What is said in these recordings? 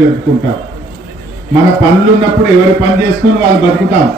జరుపుకుంటాం. మన పనులు ఉన్నప్పుడు ఎవరి పని చేసుకొని వాళ్ళు బతుకుతాం.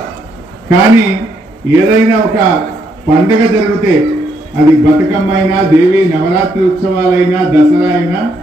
కానీ ఏదైనా ఒక పండగ జరిగితే అది బతుకమ్మ అయినా దేవి నవరాత్రి ఉత్సవాలైనా దసరా అయినా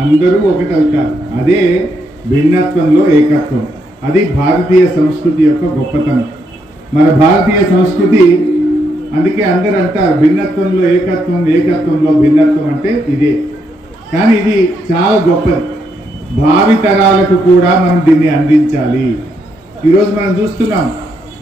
అందరూ ఒకటి అవుతారు. అదే భిన్నత్వంలో ఏకత్వం. అది భారతీయ సంస్కృతి యొక్క గొప్పతనం. మన భారతీయ సంస్కృతి అందుకే అందరు అంటారు భిన్నత్వంలో ఏకత్వం ఏకత్వంలో భిన్నత్వం అంటే ఇదే. కానీ ఇది చాలా గొప్పది. భావి తరాలకు కూడా మనం దీన్ని అందించాలి. ఈరోజు మనం చూస్తున్నాం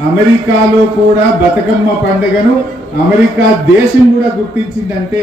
అమెరికాలో కూడా బతుకమ్మ పండుగను అమెరికా దేశం కూడా గుర్తించిందంటే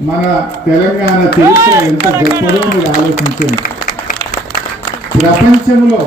మన తెలంగాణ చరిత్ర ఎంత గొప్పదో మీరు ఆలోచించండి. ప్రపంచంలో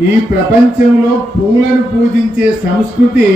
ఈ ప్రపంచంలో పూలను పూజించే సంస్కృతి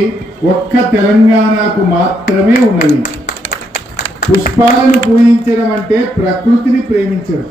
ఒక్క తెలంగాణకు మాత్రమే ఉన్నది. పుష్పాలను పూజించడం అంటే ప్రకృతిని ప్రేమించడం.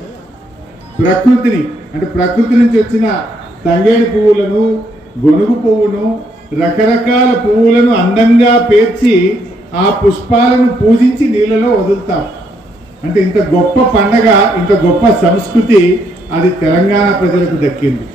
ప్రకృతిని అంటే ప్రకృతి నుంచి వచ్చిన తంగేడి పువ్వులను గొనుగు పువ్వును రకరకాల పువ్వులను అందంగా పేర్చి ఆ పుష్పాలను పూజించి నీళ్ళలో వదులుతాం. అంటే ఇంత గొప్ప పండగ ఇంత గొప్ప సంస్కృతి అది తెలంగాణ ప్రజలకు దక్కింది.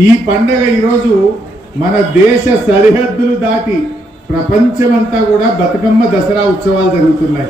ఈ పండగ ఈరోజు మన దేశ సరిహద్దులు దాటి ప్రపంచమంతా కూడా బతుకమ్మ దసరా ఉత్సవాలు జరుగుతున్నాయి.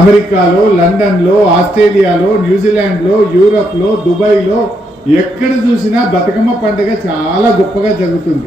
అమెరికాలో లండన్లో ఆస్ట్రేలియాలో న్యూజిలాండ్లో యూరప్లో దుబాయ్లో ఎక్కడ చూసినా బతుకమ్మ పండుగ చాలా గొప్పగా జరుగుతుంది.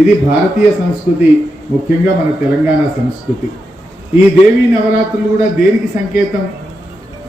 ఇది భారతీయ సంస్కృతి ముఖ్యంగా మన తెలంగాణ సంస్కృతి. ఈ దేవీ నవరాత్రులు కూడా దేనికి సంకేతం?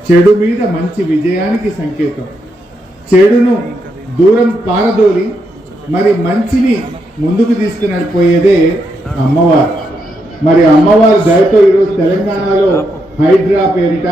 చెడు మీద మంచి విజయానికి సంకేతం. చెడును దూరం పారదోలి మరి మంచిని ముందుకు తీసుకునడిపోయేదే అమ్మవారు. మరి అమ్మవారి దయతో ఈరోజు తెలంగాణలో హైడ్రా పేరిట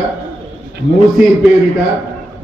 మూసీ పేరిట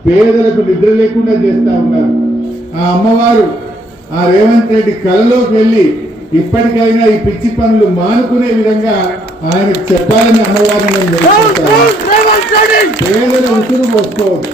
పేదలకు నిద్ర లేకుండా చేస్తూ ఉన్నారు. ఆ అమ్మవారు ఆ రేవంత్ రెడ్డి కళలోకి వెళ్ళి ఇప్పటికైనా ఈ పిచ్చి పనులు మానుకునే విధంగా ఆయనకు చెప్పాలని అమ్మవారిని పేదల ఉసురు పోసుకోవద్దు.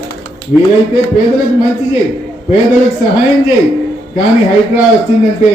వీలైతే పేదలకు మంచి చేయి పేదలకు సహాయం చేయి. కానీ హైడ్రా వచ్చిందంటే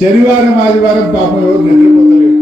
శనివారం ఆదివారం పాపం ఎవరు నిద్రపోతలేరు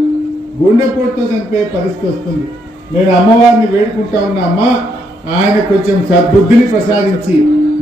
గుండెపోటుతో చనిపోయే పరిస్థితి వస్తుంది. నేను అమ్మవారిని వేడుకుంటా ఉన్నా అమ్మ ఆయన కొంచెం సద్బుద్ధిని ప్రసాదించి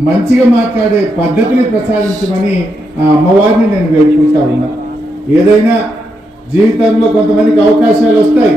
మంచిగా మాట్లాడే పద్ధతిని ప్రసాదించమని ఆ అమ్మవారిని నేను వేడుకుంటా ఉన్నా. ఏదైనా జీవితంలో కొంతమందికి అవకాశాలు వస్తాయి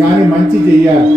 కానీ మంచి చెయ్యాలి.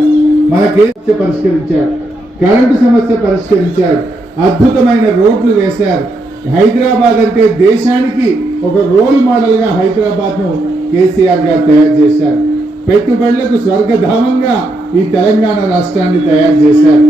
మనకే పరిష్కరించాడు? కరెంటు సమస్య పరిష్కరించాడు. అద్భుతమైన రోడ్లు వేశారు. హైదరాబాద్ అంటే దేశానికి ఒక రోల్ మోడల్గా హైదరాబాద్ను కేసీఆర్ గారు తయారు చేశారు. పెట్టుబడులకు స్వర్గధామంగా ఈ తెలంగాణ రాష్ట్రాన్ని తయారు చేశారు.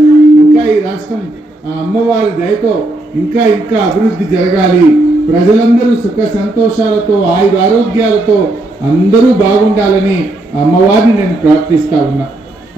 ఇంకా ఈ రాష్ట్రం ఆ అమ్మవారి దయతో ఇంకా ఇంకా అభివృద్ధి జరగాలి. ప్రజలందరూ సుఖ సంతోషాలతో ఆయుధ ఆరోగ్యాలతో అందరూ బాగుండాలని అమ్మవారిని నేను ప్రార్థిస్తా ఉన్నా.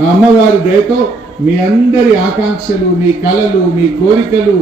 ఆ అమ్మవారి దయతో మీ అందరి ఆకాంక్షలు మీ కళలు మీ కోరికలు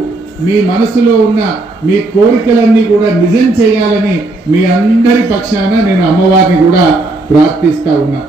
మీ మనసులో ఉన్న మీ కోరికలన్నీ కూడా నిజం చేయాలని మీ అందరి పక్షాన నేను అమ్మవారిని కూడా ప్రార్థిస్తా ఉన్నా.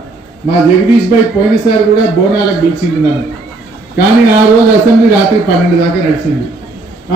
మా జగదీష్ భాయ్ పోయినసారి కూడా బోనాలకు పిలిచింది నన్ను. కానీ ఆ రోజు అసెంబ్లీ రాత్రి పన్నెండు దాకా నడిచింది.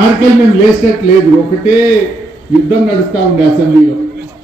ఆర్కెల్ మేము లేస్టట్ లేదు ఒకటే యుద్ధం నడుస్తూ ఉండే అసెంబ్లీలో.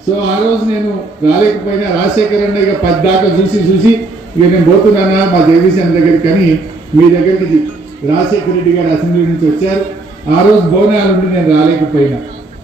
సో ఆ రోజు నేను రాలేకపోయినా రాజశేఖర్ అన్న ఇక పది దాకా చూసి చూసి ఇక నేను పోతున్నానా మా జగదీశ్ అన్న దగ్గరికి కానీ మీ దగ్గరికి రాజశేఖర రెడ్డి గారు అసెంబ్లీ నుంచి వచ్చారు. ఆ రోజు బోనాలు ఉండి నేను రాలేకపోయినా.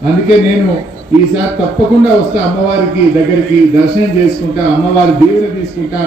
అందుకే నేను ఈసారి తప్పకుండా వస్తా అమ్మవారికి దగ్గరికి దర్శనం చేసుకుంటా అమ్మవారి దీవెన తీసుకుంటా.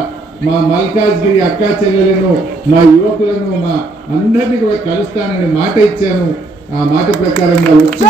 మా మల్కాజ్గిరి అక్కా చెల్లెలను మా యువకులను మా అందరినీ కూడా కలుస్తానని మాట ఇచ్చాను. ఆ మాట ప్రకారంగా వచ్చి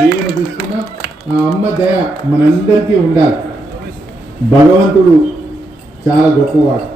దీవెన తీసుకున్నా. ఆ అమ్మ దయ మనందరికీ ఉండాలి. భగవంతుడు చాలా గొప్పవాడు.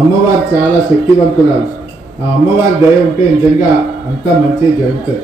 అమ్మవారు చాలా శక్తివంతురాలు. ఆ అమ్మవారి దయ ఉంటే నిజంగా అంతా మంచి జరుగుతుంది.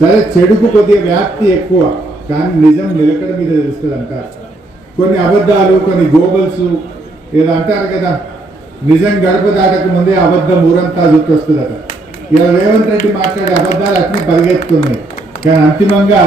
సరే చెడుకు కొద్దిగా వ్యాప్తి ఎక్కువ కానీ నిజం నిలకడ మీద తెలుస్తుంది అంటారు. కొన్ని అబద్ధాలు కొన్ని గోబల్స్ ఏదో అంటారు కదా నిజం గడప దాటక ముందే అబద్ధం ఊరంతా చుట్టొస్తుందట. ఇలా రేవంత్ రెడ్డి మాట్లాడే అబద్ధాలు అట్నే పరిగెత్తుతున్నాయి. కానీ అంతిమంగా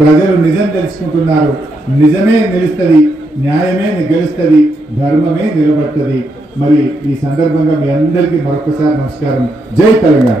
ప్రజలు నిజం తెలుసుకుంటున్నారు. నిజమే నిలుస్తుంది న్యాయమే గెలుస్తుంది ధర్మమే నిలబడుతుంది. మరి ఈ సందర్భంగా మీ అందరికీ మరొకసారి నమస్కారం. జై తెలంగాణ.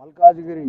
మల్కాజ్గిరి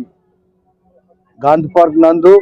గాంధీ పార్క్ నందు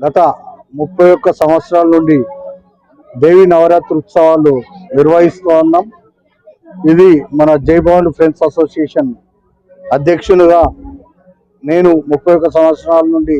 గత ముప్పై ఒక్క సంవత్సరాల నుండి దేవి నవరాత్రి ఉత్సవాలు నిర్వహిస్తూ ఉన్నాం. ఇది మన జై భవాని ఫ్రెండ్స్ అసోసియేషన్ అధ్యక్షులుగా నేను ముప్పై ఒక్క సంవత్సరాల నుండి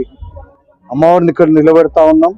అమ్మవారిని ఇక్కడ నిలబెడతా ఉన్నాం.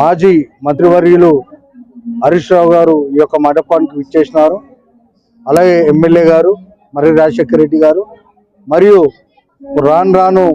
మాజీ మంత్రివర్యులు హరీష్ రావు గారు ఈ యొక్క మండపానికి విచ్చేసినారు. అలాగే ఎమ్మెల్యే గారు మరియు రాజశేఖర రెడ్డి గారు మరియు రాను రాను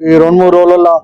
ఈ రెండు మూడు రోజులలో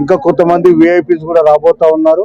ఇంకా కొంతమంది విఐపీస్ కూడా రాబోతా ఉన్నారు.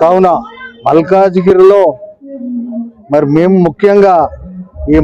కావున మల్కాజ్గిరిలో మరి మేము ముఖ్యంగా ఈ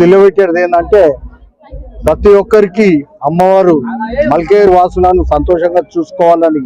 నిలబెట్టేది ఏంటంటే ప్రతి ఒక్కరికి అమ్మవారు మల్కేరు వాసులను సంతోషంగా చూసుకోవాలని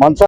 మనసా